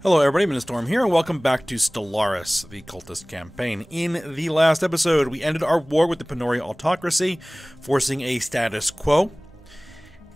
Hello everybody, ImminentStorm here, and welcome back to Stellaris, the Cultist campaign. In the last episode, we ended our war with the Panori autocracy, forcing a status quo.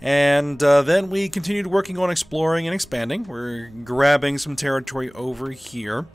And uh, then we continued working on exploring and expanding. We're grabbing some territory over here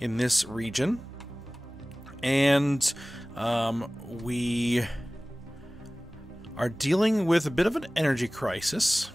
in this region. And um, we are dealing with a bit of an energy crisis.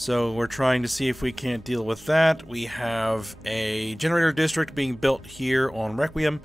So we're trying to see if we can't deal with that. We have a generator district being built here on Requiem.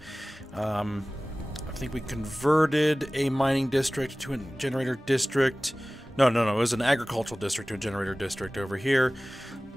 Um, I think we converted a mining district to a generator district. No, no, no, it was an agricultural district to a generator district over here.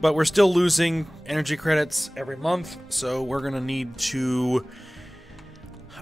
But we're still losing energy credits every month, so we're going to need to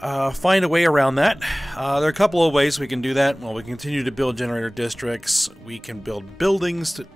uh, find a way around that. Uh, there are a couple of ways we can do that. Well, we continue to build generator districts. We can build buildings to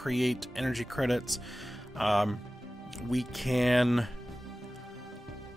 create energy credits. Um, we can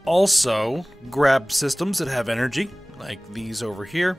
also grab systems that have energy, like these over here.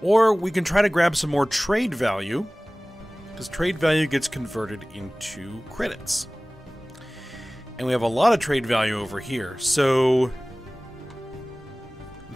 Or we can try to grab some more trade value, because trade value gets converted into credits. And we have a lot of trade value over here. So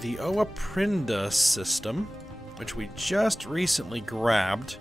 the Oa Prinda system, which we just recently grabbed,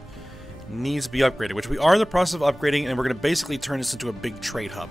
needs to be upgraded, which we are in the process of upgrading, and we're going to basically turn this into a big trade hub.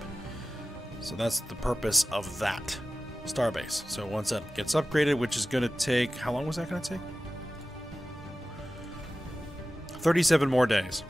So that's the purpose of that starbase. So once that gets upgraded, which is going to take... How long was that going to take? 37 more days.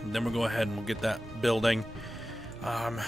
And then we'll go ahead and we'll get that building. Um,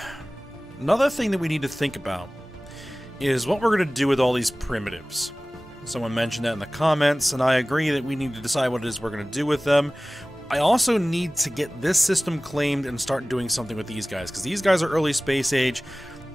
another thing that we need to think about is what we're going to do with all these primitives. Someone mentioned that in the comments, and I agree that we need to decide what it is we're going to do with them. I also need to get this system claimed and start doing something with these guys, because these guys are early space age.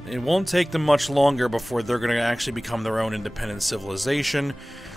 It won't take them much longer before they're going to actually become their own independent civilization.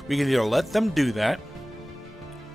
We can either let them do that.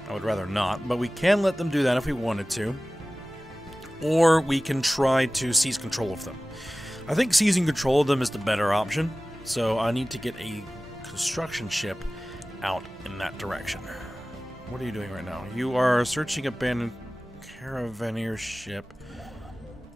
I would rather not, but we can let them do that if we wanted to. Or we can try to seize control of them. I think seizing control of them is the better option, so I need to get a construction ship out in that direction. What are you doing right now? You are searching abandoned caravaneer ship.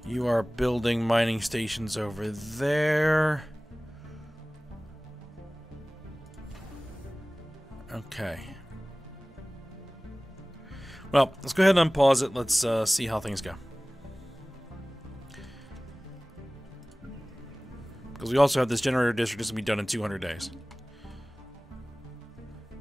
You are building mining stations over there. Okay. Well, let's go ahead and unpause it. Let's uh, see how things go. Because we also have this generator district that's going to be done in 200 days.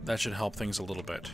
That should help things a little bit.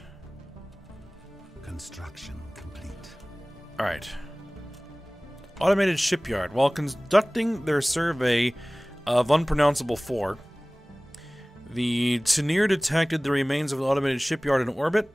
Construction complete. Alright. Automated shipyard. While conducting their survey of unpronounceable 4, the Tenier detected the remains of an automated shipyard in orbit.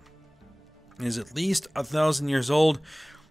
It is at least a thousand years old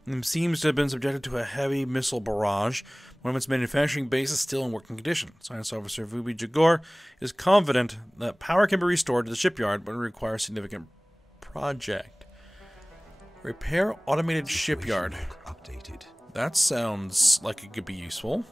and seems to have been subjected to a heavy missile barrage. One of its manufacturing bases is still in working condition. Science Officer Vubi Jagor is confident that power can be restored to the shipyard, but it requires significant project. Repair automated shipyard. Updated. That sounds like it could be useful.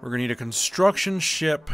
We're going to need a construction ship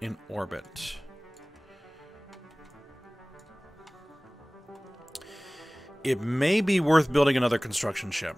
in orbit. it may be worth building another construction ship.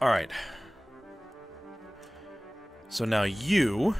Alright. So now you...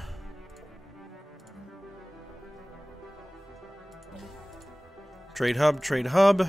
Trade hub, trade hub.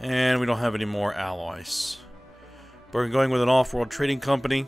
And we don't have any more alloys. We're going with an off-world trading company.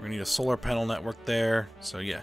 We're need a solar panel network there, so yeah.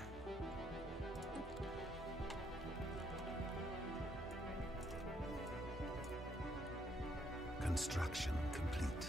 Construction complete.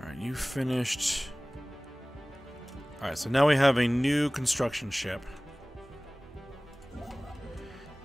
Alright, you finished... Alright, so now we have a new construction ship.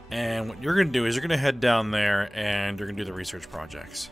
And what you're going to do is you're going to head down there and you're going to do the research projects.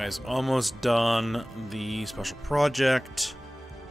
Guy's almost done the special project.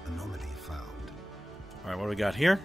Anomaly found. Alright, what do we got here?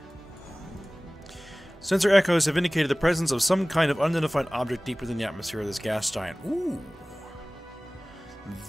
Sensor echoes have indicated the presence of some kind of unidentified object deep within the atmosphere of this gas giant. Ooh.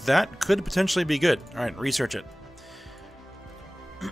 That could potentially be good. Alright, research it.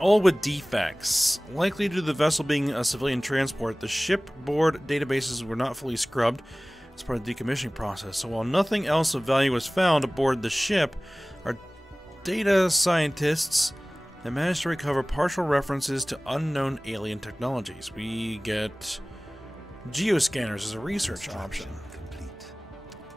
All with defects. Likely due to the vessel being a civilian transport, the shipboard databases were not fully scrubbed as part of the decommissioning process. So while nothing else of value was found aboard the ship, our data scientists they managed to recover partial references to unknown alien technologies. We get geoscanners as a research option. Complete.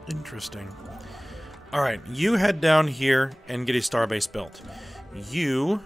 Interesting. Alright, you head down here and get a starbase built. You...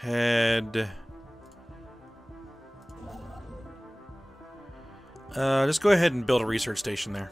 Head... Uh, just go ahead and build a research station there.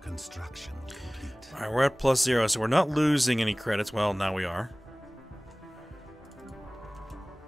Construction complete. Alright, we're at plus zero, so we're not losing any credits. Well, now we are.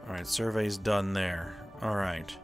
Alright, survey's done there. Alright.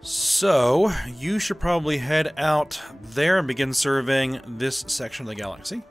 So, you should probably head out there and begin surveying this section of the galaxy.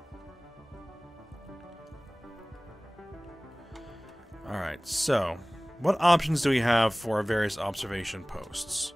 Alright, so, what options do we have for our various observation posts?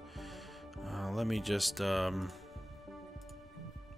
Let me just, um...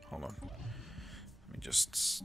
Hold on. Let me just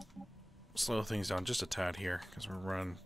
slow things down just a tad here, because we're running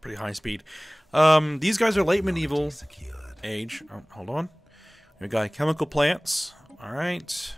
pretty high speed. Um, these guys are late medieval age. Oh, hold on. We got chemical plants. All right.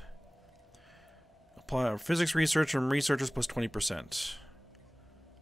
Apply our physics research and researchers plus 20%.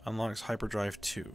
Unlocks hyperdrive 2.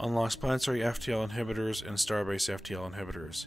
Unlocks planetary FTL inhibitors and starbase FTL inhibitors.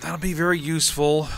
That'll be very useful.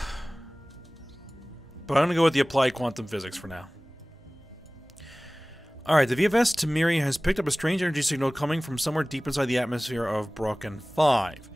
But I'm going to go with the applied quantum physics for now. Alright, the VFS Tamiri has picked up a strange energy signal coming from somewhere deep inside the atmosphere of Brocken 5.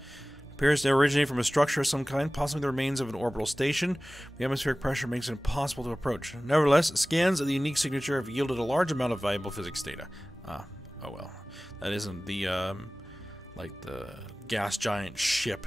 Appears to originate from a structure of some kind, possibly the remains of an orbital station. The atmospheric pressure makes it impossible to approach. Nevertheless, scans of the unique signature have yielded a large amount of valuable physics data. Ah, oh well. That isn't the, um, like the gas giant ship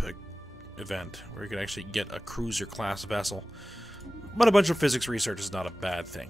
event, where you can actually get a cruiser class vessel. But a bunch of physics research is not a bad thing.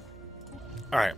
Alright.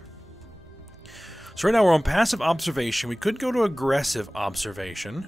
So right now we're on passive observation. We could go to aggressive observation.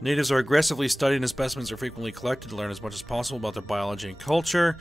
Natives are aggressively studied and specimens are frequently collected to learn as much as possible about their biology and culture.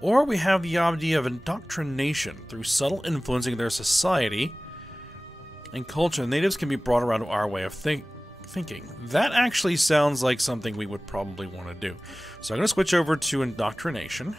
Or we have the idea of indoctrination through subtle influencing their society and culture. Natives can be brought around to our way of think thinking. That actually sounds like something we would probably want to do. So I'm going to switch over to indoctrination.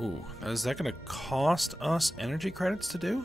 Ooh, is that going to cost us energy credits to do?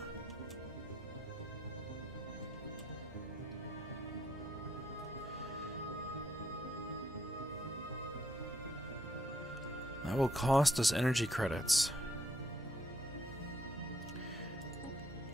That will cost us energy credits.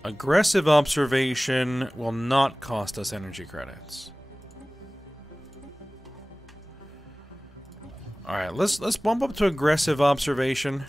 Aggressive observation will not cost us energy credits. Alright, let's let's bump up to aggressive observation.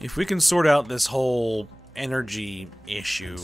If we can sort out this whole energy issue,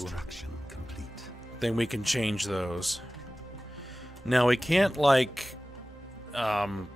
complete. then we can change those. Now we can't like um,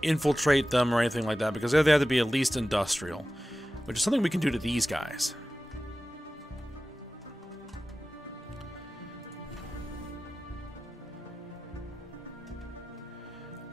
infiltrate them or anything like that because they have to be at least industrial, which is something we can do to these guys.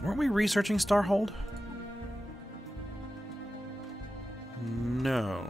Weren't we researching Starhold? No.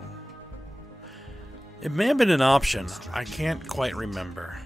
It may have been an option. I can't quite remember.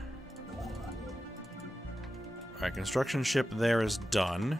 Alright, construction ship there is done.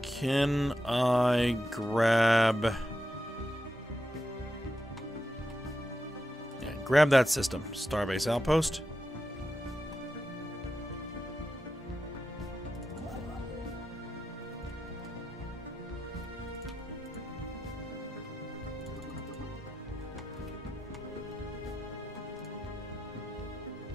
Can I grab... Yeah, grab that system. Starbase Outpost.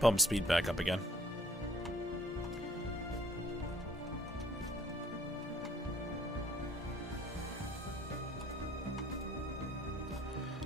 Pump speed back up again.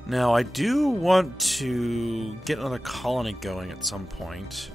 Now, I do want to get another colony going at some point.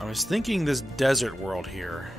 I was thinking this desert world here.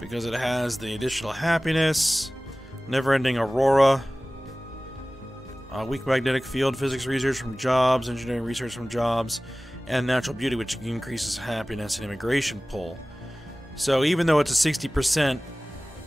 Because it has the additional happiness, never-ending aurora, uh, weak magnetic field, physics research from jobs, engineering research from jobs, and natural beauty, which increases happiness and immigration pull. So even though it's a 60%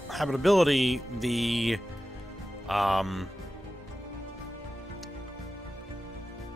habitability, the um,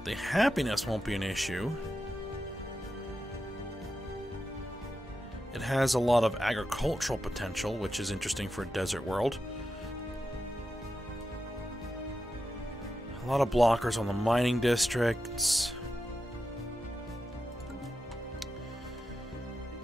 the happiness won't be an issue. It has a lot of agricultural potential, which is interesting for a desert world. A lot of blockers on the mining districts.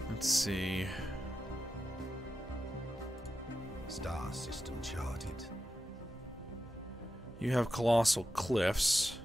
Let's see. Star system charted. You have colossal cliffs.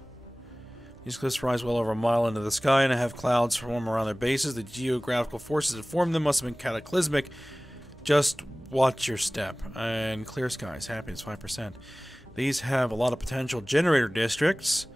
These cliffs rise well over a mile into the sky and have clouds form around their bases. The geographical forces that form them must have been cataclysmic. Just watch your step. And clear skies, happiness 5%. These have a lot of potential generator districts.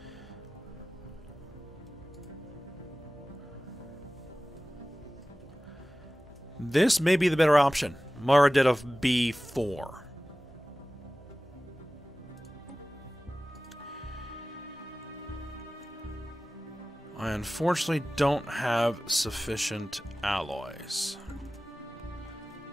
This may be the better option. Maradet of B4. I unfortunately don't have sufficient alloys.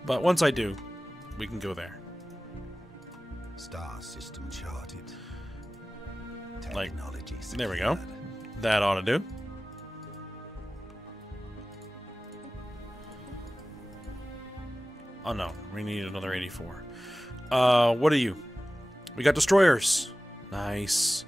But once I do, we can go there. Star system charted. Like, There we go. That ought to do. Oh no, we need another 84. Uh, what are you? We got destroyers. Nice.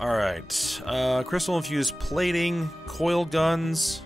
Alright. Uh, crystal infused plating, coil guns,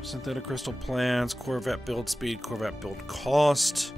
synthetic crystal plants, Corvette build speed, Corvette build cost,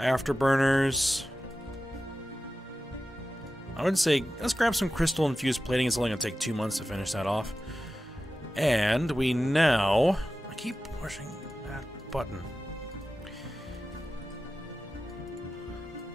afterburners. I would say let's grab some crystal infused plating. It's only going to take two months to finish that off. And we now. I keep pushing that button.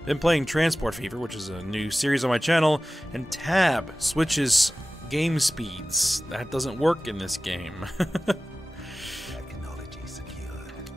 Been playing Transport Fever, which is a new series on my channel, and Tab switches game speeds. That doesn't work in this game.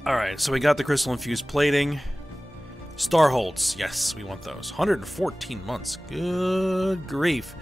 Alright, so we got the crystal infused plating. Starholds. Yes, we want those. 114 months. Good grief.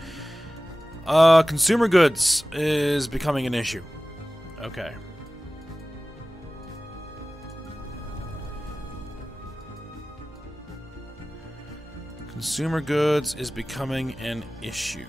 Uh, consumer goods is becoming an issue. Okay. Consumer goods is becoming an issue.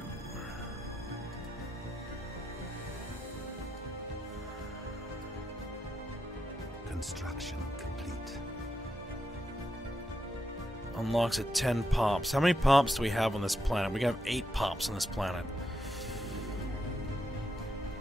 Unlocks at 10 pops. How many pops do we have on this planet? We have 8 pops on this planet.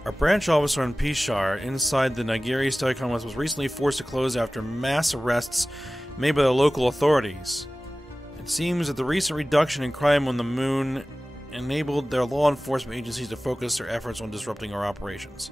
Our branch officer in Pishar, inside the Nagyari Stellar Commonwealth, was recently forced to close after mass arrests made by the local authorities. It seems that the recent reduction in crime on the moon enabled their law enforcement agencies to focus their efforts on disrupting our operations.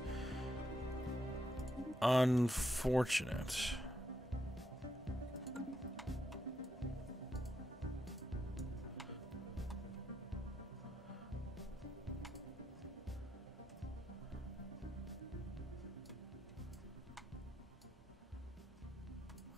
Unfortunate.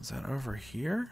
Is that over here?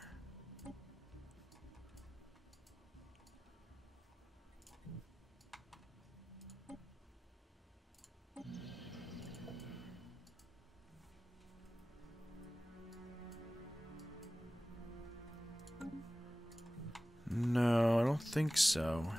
No, I don't think so.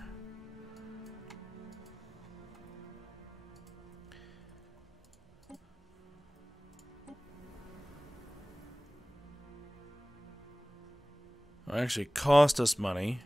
actually cost us money.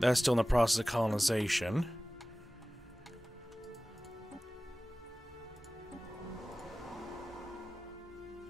That's still in the process of colonization.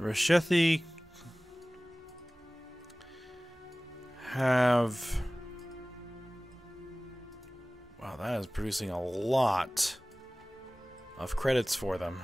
Rashethi have that is producing a lot of credits for them.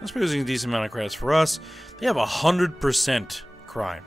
That's producing a decent amount of credits for us. They have a hundred percent crime.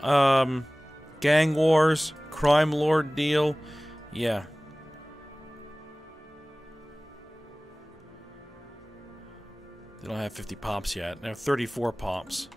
Um, gang wars, crime lord deal, yeah. Don't have 50 pops yet. They have 34 pops.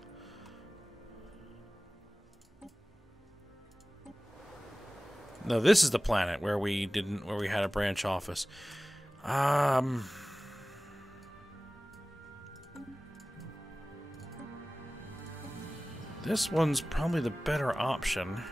No, this is the planet where we didn't, where we had a branch office. Um, This one's probably the better option.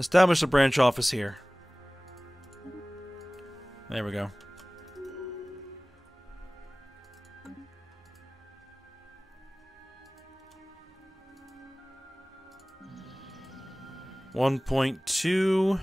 Establish a branch office here. There we go. 1.2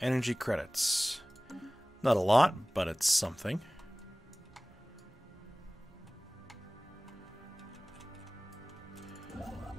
energy credits. Not a lot, but it's something.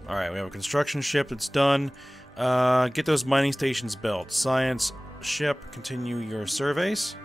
Alright, we have a construction ship that's done. Uh, get those mining stations built. Science ship, continue your surveys.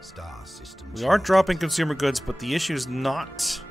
Star system. We are dropping consumer goods, but the issue is not...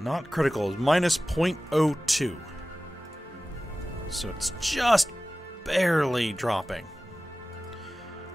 Not critical. Minus 0.02. So it's just barely dropping.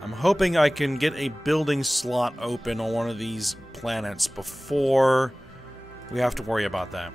I'm hoping I can get a building slot open on one of these planets before we have to worry about that.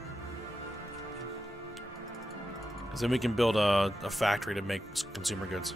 Because then we can build a, a factory to make consumer goods.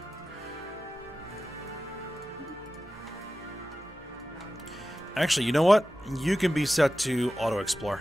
Actually, you know what? You can be set to auto-explore.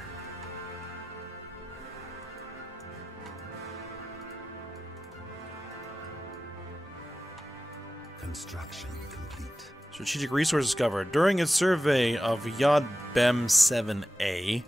Strategic resource discovered. During its survey of Yad Bem 7A,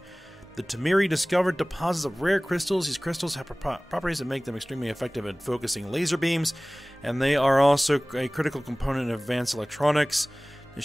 the Tamiri discovered deposits of rare crystals. These crystals have pro properties that make them extremely effective at focusing laser beams, and they are also a critical component of advanced electronics.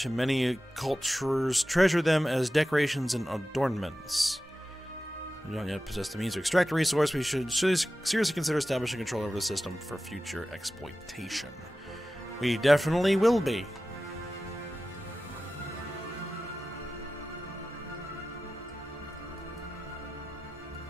Many cultures treasure them as decorations and adornments. We don't yet possess the means to extract the resource. We should seriously consider establishing control over the system for future exploitation. We definitely will be.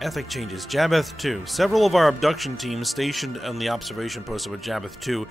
Ethic changes. Jabbeth 2. Several of our abduction teams stationed on the observation post of Jabbeth 2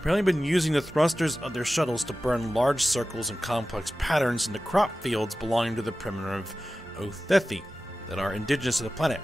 apparently been using the thrusters of their shuttles to burn large circles and complex patterns into crop fields belonging to the primitive Othethi that are indigenous to the planet.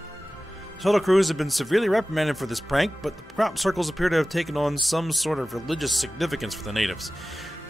Shuttle crews have been severely reprimanded for this prank, but the crop circles appear to have taken on some sort of religious significance for the natives.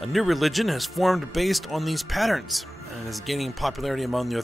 A new religion has formed based on these patterns, and is gaining popularity among the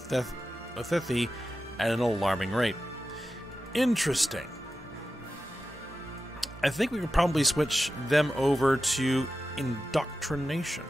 Othethi at an alarming rate. Interesting. I think we could probably switch them over to indoctrination.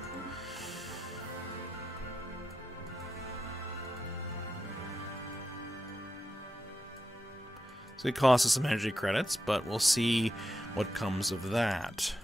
So it costs us some energy credits, but we'll see what comes of that.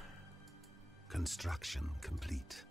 Construction complete.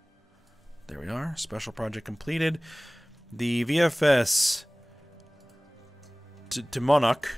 There we are. Special project completed. The VFS to, to Monarch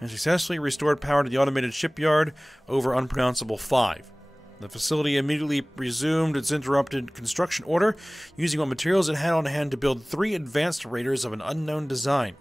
and successfully restored power to the automated shipyard over unpronounceable 5. The facility immediately resumed its interrupted construction order, using what materials it had on hand to build three advanced raiders of an unknown design.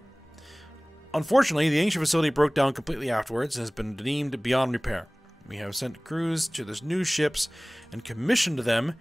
Unfortunately, the ancient facility broke down completely afterwards and has been deemed beyond repair. We have sent crews to the new ships and commissioned them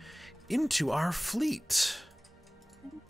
into our fleet.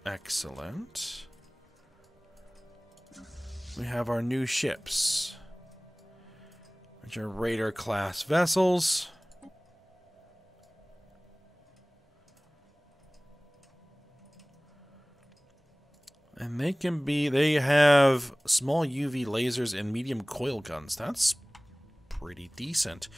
Excellent. We have our new ships. Which are Raider class vessels. And they can be, they have small UV lasers and medium coil guns. That's pretty decent.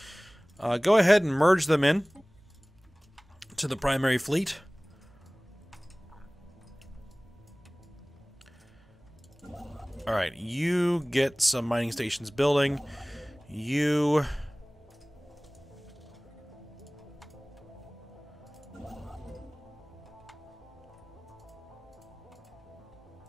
Uh, go ahead and merge them in to the primary fleet. Alright, you get some mining stations building. You...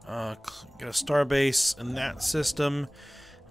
Uh, get a starbase in that system.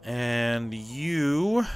And you...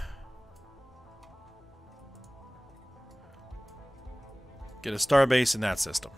Get a starbase in that system.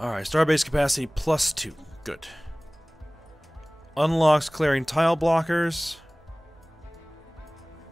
Alright, starbase capacity plus two. Good. Unlocks clearing tile blockers.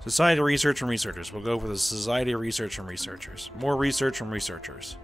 Society research from researchers. We'll go for the Society research from researchers. More research from researchers.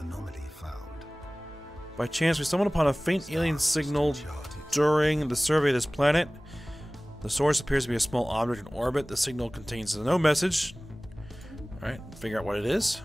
Anomaly found. By chance, we stumbled upon a faint alien signal during the survey of this planet. The source appears to be a small object in orbit. The signal contains no message. Alright, figure out what it is.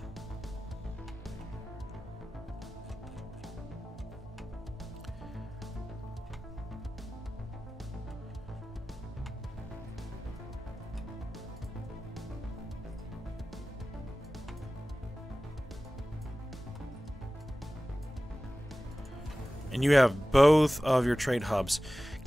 And you have both of your trade hubs.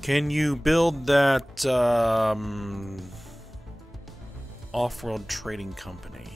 Can you build that um, off-world trading company?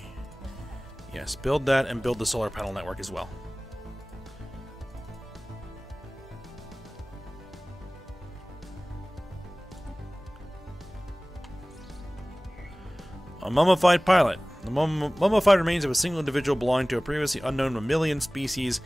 Yes, build that and build the solar panel network as well. A mummified pilot. The mum mummified remains of a single individual belonging to a previously unknown mammalian species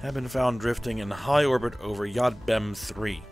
have been found drifting in high orbit over Yad Bem 3.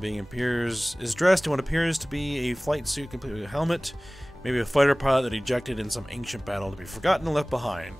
Being appears is dressed in what appears to be a flight suit complete with a helmet, maybe a fighter pilot that ejected in some ancient battle to be forgotten and left behind.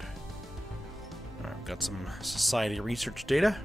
Alright, got some society research data.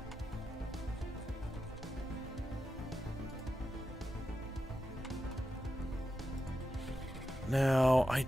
Now, I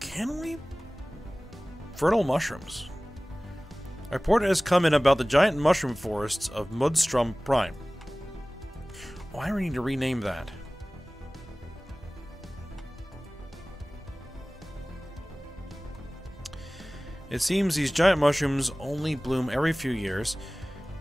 can we fertile mushrooms? A report has come in about the giant mushroom forests of Mudstrom Prime. Why do we need to rename that? It seems these giant mushrooms only bloom every few years.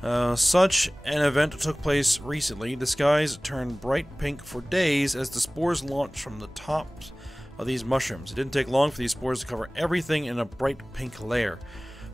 Uh, such an event took place recently. The skies turned bright pink for days as the spores launched from the tops of these mushrooms. It didn't take long for these spores to cover everything in a bright pink layer.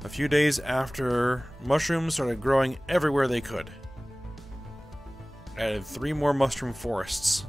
A few days after, mushrooms started growing everywhere they could. Added three more mushroom forests.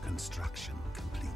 Construction complete.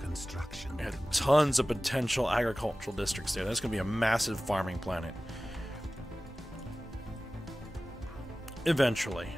Construction complete. tons of potential agricultural districts there. That's going to be a massive farming planet. Eventually.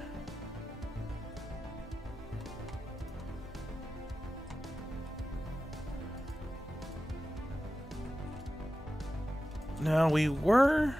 Now, we were...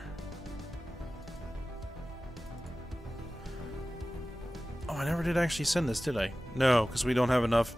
Oh, I never did actually send this, did I? No, because we don't have enough...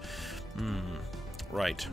Hmm, right.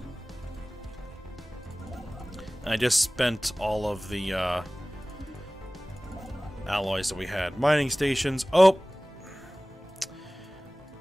I just spent all of the uh, alloys that we had. Mining stations. Oh!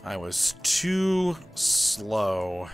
I was too slow.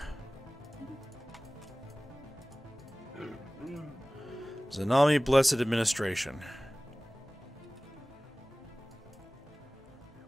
Zanami Blessed Administration.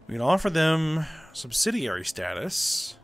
We can offer them subsidiary status.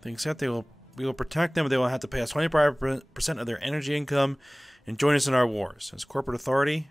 Things that they will we will protect them, but they will have to pay us 25% of their energy income and join us in our wars. As corporate authority,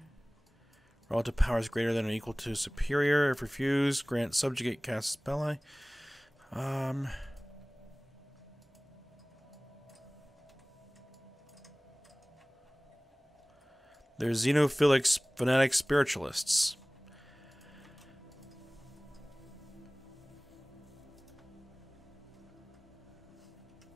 relative power is greater than or equal to superior. If refused, grant subjugate casus belli. Um. They're xenophilic fanatic spiritualists.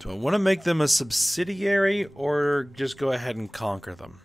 Do I want to make them a subsidiary or just go ahead and conquer them?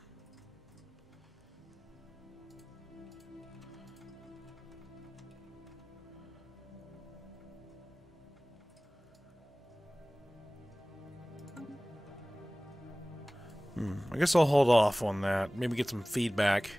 Hmm, I guess I'll hold off on that. Maybe get some feedback.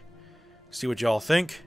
See what y'all think.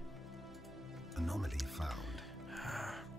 Anomaly found.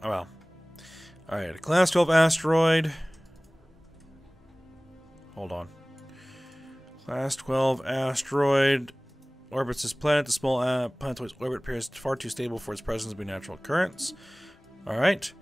Oh well. Alright, a class 12 asteroid. Hold on. Class 12 asteroid orbits this planet. The small uh, planetoid's orbit appears far too stable for its presence to be natural occurrence. Alright.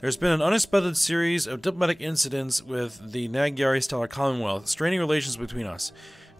There's been an unexpected series of diplomatic incidents with the Nagyari Stellar Commonwealth, straining relations between us.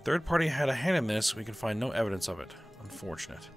Third party had a hand in this. We can find no evidence of it. Unfortunate.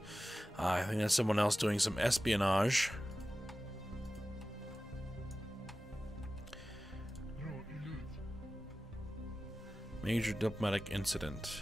Uh, I think that's someone else doing some espionage. Major diplomatic incident.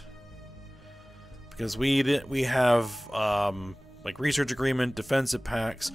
Because we we have um, like research agreement, defensive pacts.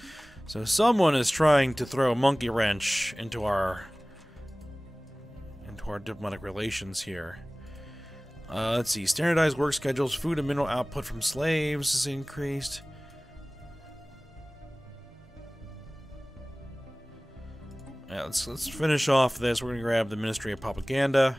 So someone is trying to throw a monkey wrench into our into our diplomatic relations here. Uh, let's see. Standardized work schedules, food and mineral output from slaves is increased. Yeah, let's let's finish off this. We're gonna grab the Ministry of Propaganda.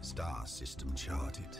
Star system charted.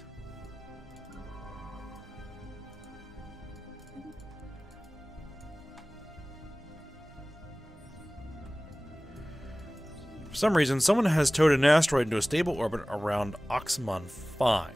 For some reason, someone has towed an asteroid into a stable orbit around Oxymon 5.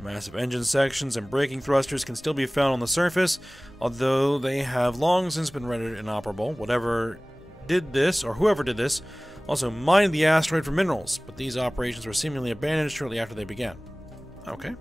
Massive engine sections and braking thrusters can still be found on the surface, although they have long since been rendered inoperable. Whatever did this, or whoever did this, also mined the asteroid for minerals, but these operations were seemingly abandoned shortly after they began. Okay.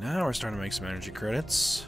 Now we're starting to make some energy credits.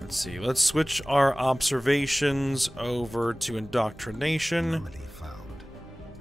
Let's see, let's switch our observations over to indoctrination.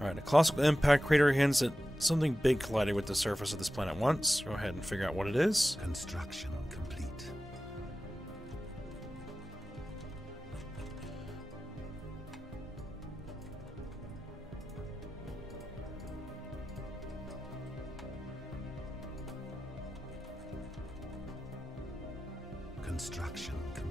Alright, a colossal impact crater hints at something big collided with the surface of this planet once. Go ahead and figure out what it is. Construction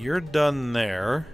you're done there.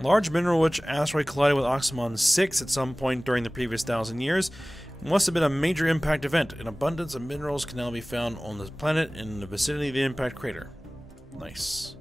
Large mineral-rich asteroid collided with Oxymon 6 at some point during the previous thousand years. Must have been a major impact event. An abundance of minerals can now be found on the planet in the vicinity of the impact crater. Nice.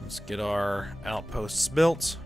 Let's get our outposts built.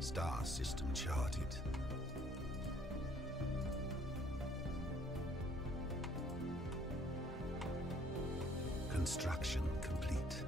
Star system charted. Construction complete.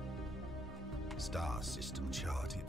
Star system charted.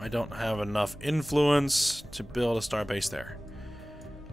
I don't have enough influence to build a star base there.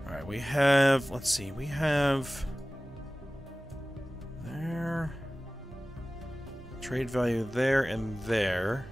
Alright, we have, let's see, we have there, trade value there and there.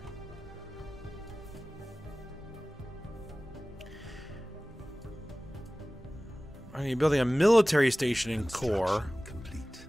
I mean, building a military station in core, complete.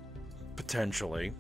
potentially.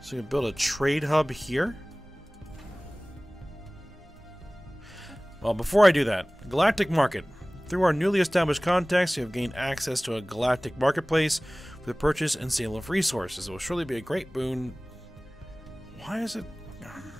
So you build a trade hub here? Well, before I do that, Galactic Market. Through our newly established contacts, you have gained access to a galactic marketplace for the purchase and sale of resources. It will surely be a great boon. Why is it um,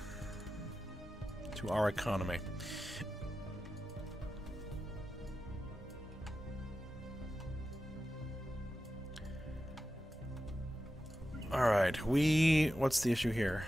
to our economy? All right, we. What's the issue here?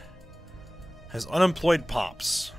has unemployed pops.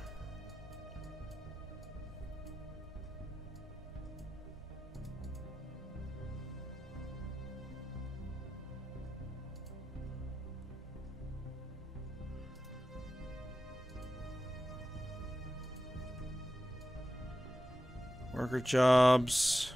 Worker jobs.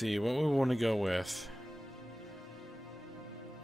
See, what we want to go with.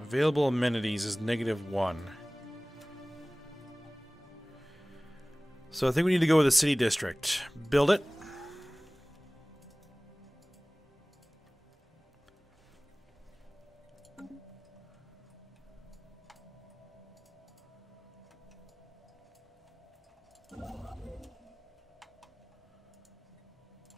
Available amenities is negative one. So I think we need to go with the city district. Build it.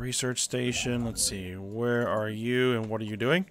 Research station. Let's see. Where are you and what are you doing?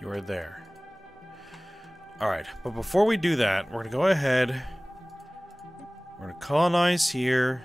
You are there. Alright, but before we do that, we're going to go ahead we're gonna colonize here.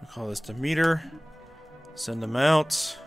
I'll call this Demeter. Send them out.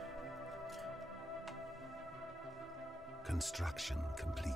Construction complete.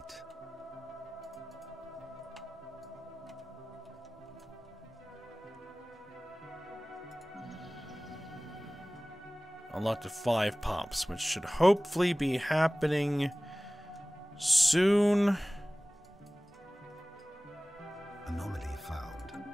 Unlocked to five pops, which should hopefully be happening soon. Anomaly found.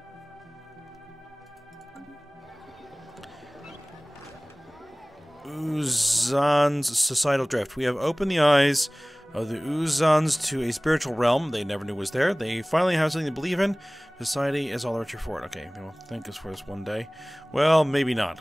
Uzan's societal drift. We have opened the eyes of the Uzans to a spiritual realm they never knew was there. They finally have something to believe in. Society is all the richer for it. Okay, they will thank us for this one day. Well, maybe not.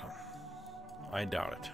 I doubt it.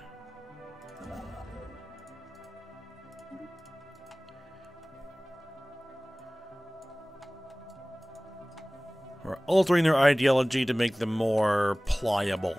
We're altering their ideology to make them more pliable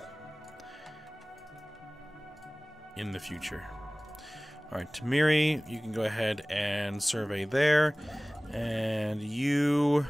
in the future. Alright, Tamiri, you can go ahead and survey there. And you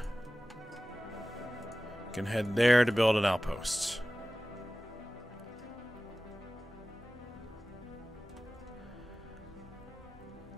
can head there to build an outpost.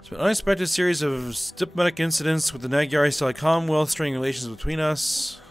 So an unexpected series of diplomatic incidents with the Nagyari Stellar Commonwealth straining relations between us.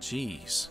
Jeez.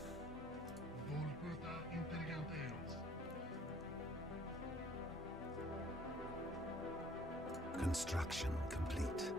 Construction complete.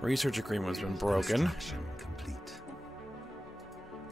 Research agreement has been broken. Complete.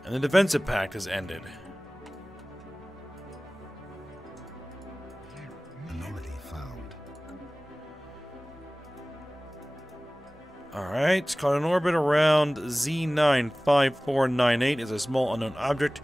And the defensive pact has ended. Alright, caught in orbit around Z95498 is a small unknown object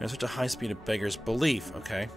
at such a high speed it beggars belief. Okay.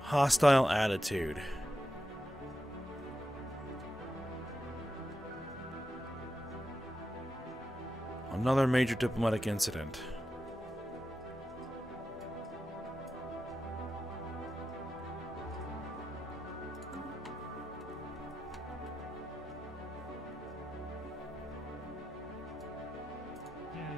Hostile attitude. Another major diplomatic incident.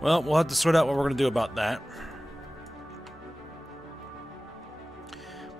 Well, we'll have to sort out what we're going to do about that.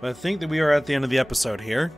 But I think that we are at the end of the episode here.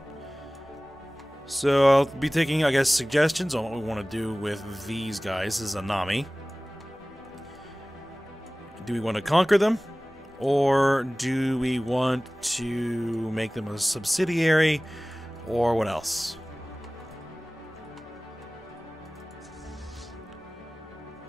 So I'll be taking, I guess, suggestions on what we want to do with these guys. This is Anami. Do we want to conquer them? Or do we want to make them a subsidiary? Or what else?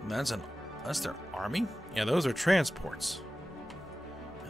That's an that's their army? Yeah, those are transports.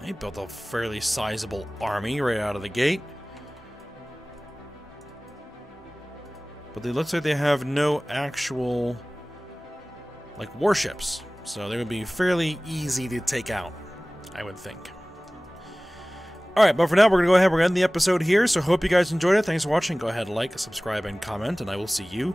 They built a fairly sizable army right out of the gate. But they looks like they have no actual, like, warships. So they would be fairly easy to take out, I would think. Alright, but for now, we're going to go ahead. We're going to end the episode here. So hope you guys enjoyed it. Thanks for watching. Go ahead, like, subscribe, and comment. And I will see you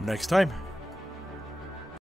next time.